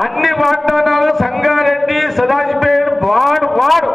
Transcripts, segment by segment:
అన్ని వాగ్దానాలు సంగారెడ్డి సదాశివపేట వాడు వాడు.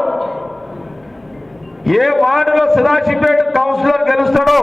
ఏ వార్డులో సదాశివపేట కౌన్సిలర్ గెలుస్తాడో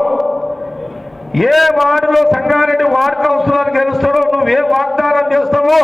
ఏ వార్డులో సంగారెడ్డి వార్డ్ కౌన్సిలర్ గెలుస్తాడో నువ్వు ఏ వాగ్దానం చేస్తావో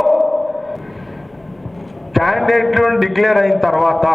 క్యాండిడేట్లను డిక్లేర్ అయిన తర్వాత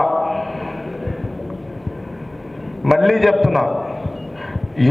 మళ్ళీ చెప్తున్నా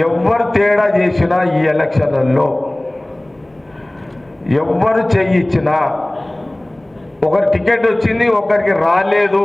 ఎవ్వరు తేడా చేసినా ఈ ఎలక్షన్లలో ఎవరు చెయ్యిచ్చినా ఒకరి టికెట్ వచ్చింది ఒకరికి రాలేదు.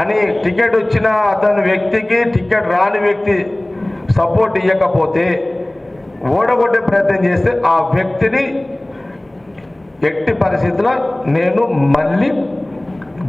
అని టికెట్ వచ్చిన అతని వ్యక్తికి టికెట్ రాని వ్యక్తి సపోర్ట్ ఇవ్వకపోతే ఓడగొట్టే ప్రయత్నం చేస్తే ఆ వ్యక్తిని ఎట్టి పరిస్థితుల్లో నేను మళ్ళీ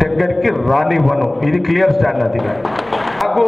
దగ్గరికి రానివ్వను. ఇది క్లియర్ స్టాండ్ అది నాకు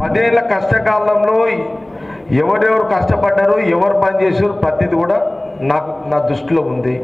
పదేళ్ళ కష్టకాలంలో ఎవరెవరు కష్టపడ్డారు ఎవరు పనిచేసారు ప్రతిది కూడా నాకు నా దృష్టిలో ఉంది.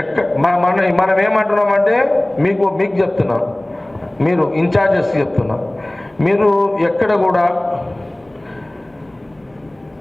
ఎక్క మన మనం మనం ఏమంటున్నామంటే మీకు మీకు చెప్తున్నా. మీరు ఇన్ఛార్జెస్ చెప్తున్నా. మీరు ఎక్కడ కూడా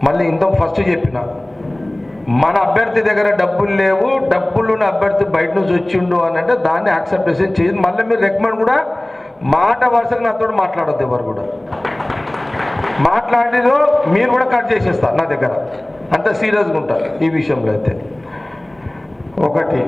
మళ్ళీ ఇంత ఫస్ట్ చెప్పిన మన అభ్యర్థి దగ్గర డబ్బులు లేవు డబ్బులున్న అభ్యర్థి బయట నుంచి వచ్చిండు అని అంటే దాన్ని యాక్సెప్ట్ చేసి చేసి మళ్ళీ మీరు రికమెండ్ కూడా మాట వరుసగా నాతో మాట్లాడద్దు ఎవరు కూడా. మాట్లాడిలో మీరు కూడా కట్ చేసేస్తారు నా దగ్గర. అంత సీరియస్గా ఉంటారు ఈ విషయంలో అయితే. ఒకటి.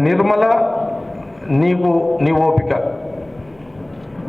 నిర్మల నీకు నీ ఓపిక.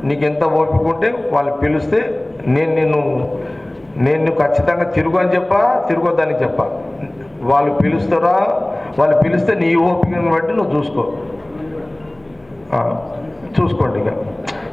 నీకు ఎంత ఓపిక ఉంటే వాళ్ళు పిలిస్తే నేను నిన్ను నేను నువ్వు ఖచ్చితంగా తిరుగు అని చెప్పా తిరగొద్దని చెప్పా. వాళ్ళు పిలుస్తారా? వాళ్ళు పిలిస్తే నీ ఓపికను బట్టి నువ్వు చూసుకో. చూసుకోండి ఇక.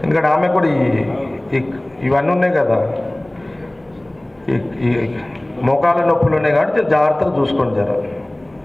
ఎందుకంటే ఆమె కూడా ఇవన్నీ ఉన్నాయి కదా. ఈ మోకాల నొప్పులు ఉన్నాయి కాబట్టి జాగ్రత్తగా చూసుకోండి జర.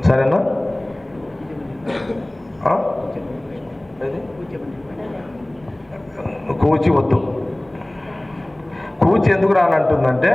సరేనా? కూచి వద్దు. కూచి ఎందుకు రానంటుందంటే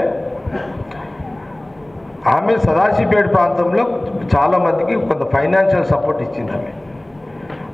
ఆమె సదాశివపేట ప్రాంతంలో చాలా మందికి కొంత ఫైనాన్షియల్ సపోర్ట్ ఇచ్చింది ఆమె.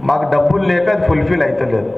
మాకు డబ్బులు లేక అది ఫుల్ఫిల్ అవుతలేదు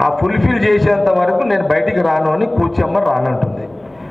ఆ ఫుల్ఫిల్ చేసేంత వరకు నేను బయటికి రాను అని కూర్చమ్మ రానంటుంది.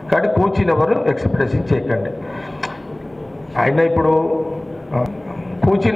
కాబట్టి కూర్చుని ఎవరు ఎక్స్పెక్టేషన్ చేయకండి. అయినా ఇప్పుడు ఆ,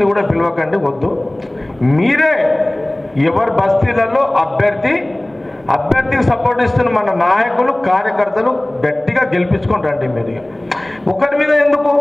కూడా పిలవకండి వద్దు. మీరే ఎవరి బస్తీలలో అభ్యర్థి అభ్యర్థికి సపోర్ట్ ఇస్తున్న మన నాయకులు కార్యకర్తలు గట్టిగా గెలిపించుకొని రండి మీరు. ఒకరి మీద ఎందుకు?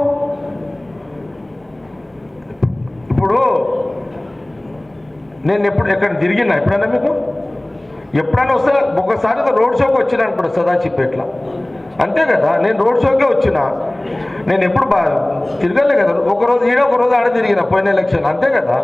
ఇప్పుడు నేను ఎప్పుడు ఎక్కడ తిరిగినా ఎప్పుడైనా మీకు? ఎప్పుడైనా వస్తే ఒకసారి రోడ్ షోకి వచ్చినా ఇప్పుడు సదాశివపేటలో. అంతే కదా నేను రోడ్ షోకే వచ్చిన. నేను ఎప్పుడు బా తిరగలే కదా ఒకరోజు ఈడ ఒకరోజు ఆడ తిరిగిన పోయిన ఎలక్షన్ అంతే కదా.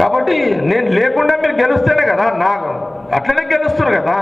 కాబట్టి నేను లేకుండా మీరు గెలుస్తేనే కదా నాకు అట్లనే గెలుస్తున్నారు కదా.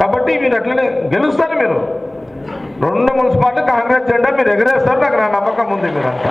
కాబట్టి మీరు అట్లనే గెలుస్తారు మీరు. రెండు మున్సిపాలిటీ కాంగ్రెస్ జెండా మీరు ఎగరేస్తారు నాకు నా నమ్మకం ఉంది మీరంతా.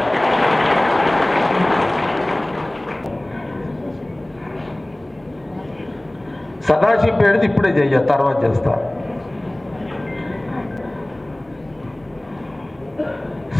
సదాశివపేటది ఇప్పుడే చెయ్య తర్వాత చేస్తా.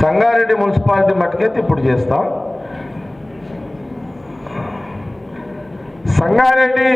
సంగారెడ్డి మున్సిపాలిటీ మట్టుకైతే ఇప్పుడు చేస్తాం. సంగారెడ్డి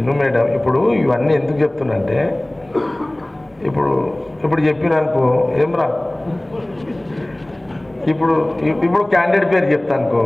ఎన్ను మేడం ఇప్పుడు ఇవన్నీ ఎందుకు చెప్తున్నంటే ఇప్పుడు ఇప్పుడు చెప్పిననుకో ఏమ్రా? ఇప్పుడు ఇప్పుడు క్యాండిడేట్ పేరు చెప్తానుకో.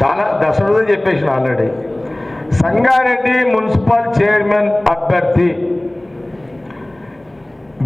చాలా దశరథం చెప్పేసిన ఆల్రెడీ. సంగారెడ్డి మున్సిపల్ చైర్మన్ అభ్యర్థి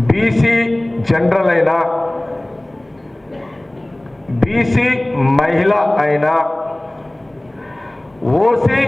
బీసీ జనరల్ అయినా బీసీ మహిళ అయినా ఓసీ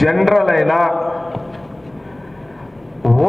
జనరల్ అయినా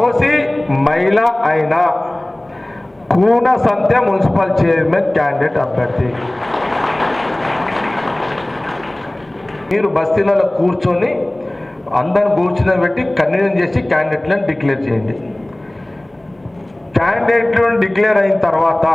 ఓసీ మహిళ అయినా Koona Sandhya municipal chairman candidate అభ్యర్థి. మీరు బస్తీలలో కూర్చొని అందరిని కూర్చుని పెట్టి కన్వీన్ చేసి క్యాండిడేట్లను డిక్లేర్ చేయండి. క్యాండిడేట్లను డిక్లేర్ అయిన తర్వాత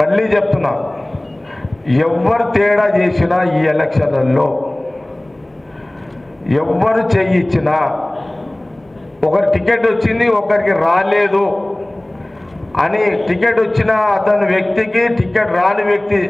మళ్ళీ చెప్తున్నా ఎవ్వరు తేడా చేసినా ఈ ఎలక్షన్లలో ఎవ్వరు చెయ్యిచ్చినా ఒకరి టికెట్ వచ్చింది ఒకరికి రాలేదు అని టికెట్ వచ్చిన అతని వ్యక్తికి టికెట్ రాని వ్యక్తి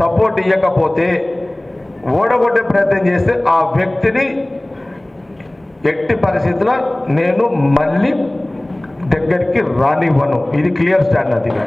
సపోర్ట్ ఇవ్వకపోతే ఓడగొట్టే ప్రయత్నం చేస్తే ఆ వ్యక్తిని ఎట్టి పరిస్థితుల్లో నేను మళ్ళీ దగ్గరికి రానివ్వను. ఇది క్లియర్ స్టాండ్ అదిగా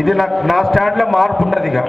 ఇది నా నా స్టాండ్లో మార్పు ఉన్నదిగా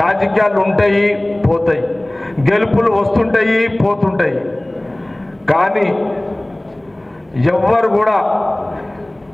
రాజకీయాలు ఉంటాయి పోతాయి. గెలుపులు వస్తుంటాయి పోతుంటాయి. కానీ ఎవ్వరు కూడా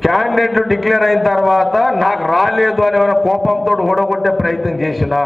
క్యాండిడేట్లు డిక్లేర్ అయిన తర్వాత నాకు రాలేదు అని ఏమైనా కోపంతో ఓడగొట్టే ప్రయత్నం చేసినా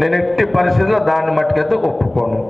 నేను ఎట్టి పరిస్థితుల్లో దాన్ని మట్టుకైతే ఒప్పుకోను.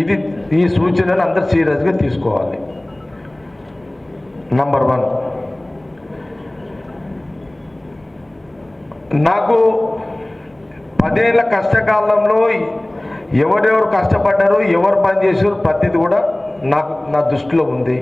ఇది ఈ సూచనను అందరు సీరియస్గా తీసుకోవాలి. నంబర్ వన్ నాకు పదేళ్ళ కష్టకాలంలో ఎవరెవరు కష్టపడ్డారు ఎవరు పనిచేసారు ప్రతిది కూడా నాకు నా దృష్టిలో ఉంది.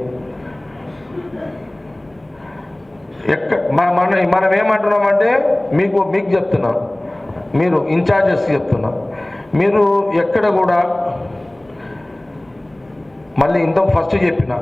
ఎక్క మన మనం మనం ఏమంటున్నామంటే మీకు మీకు చెప్తున్నాను మీరు ఇన్ఛార్జెస్ చెప్తున్నా. మీరు ఎక్కడ కూడా మళ్ళీ ఇంత ఫస్ట్ చెప్పిన.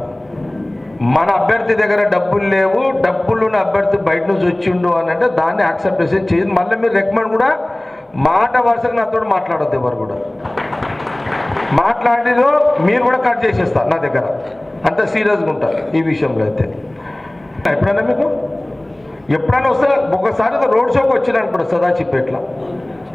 మన అభ్యర్థి దగ్గర డబ్బులు లేవు డబ్బులున్న అభ్యర్థి బయట నుంచి వచ్చిండు అని అంటే దాన్ని యాక్సెప్టేషన్ చేయదు మళ్ళీ మీరు రికమెండ్ కూడా మాట వరుసగా నాతో మాట్లాడద్దు ఎవరు కూడా. మాట్లాడిలో మీరు కూడా కట్ చేసేస్తారు నా దగ్గర. అంత సీరియస్గా ఉంటారు ఈ విషయంలో అయితే. ఎప్పుడైనా మీకు? ఎప్పుడైనా వస్తే ఒకసారి రోడ్ షోకి వచ్చిన అనుకుంటా సదాచిప్పేట్ల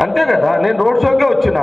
అంతే కదా నేను రోడ్ షోకే వచ్చిన.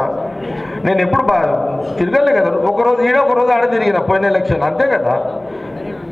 నేను ఎప్పుడు బా తిరగలే కదా. ఒకరోజు ఈడ ఒకరోజు ఆడ తిరిగిన పోయిన ఎలక్షన్ అంతే కదా.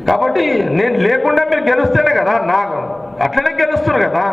కాబట్టి నేను లేకుండా మీరు గెలుస్తేనే కదా నాకు అట్లనే గెలుస్తున్నారు కదా.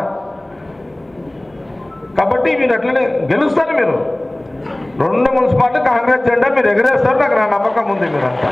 కాబట్టి మీరు అట్లనే గెలుస్తారు మీరు. రెండు మున్సిపాలిటీ కాంగ్రెస్ జెండా మీరు ఎగరేస్తారు నాకు నా నమ్మకం ఉంది మీరంతా.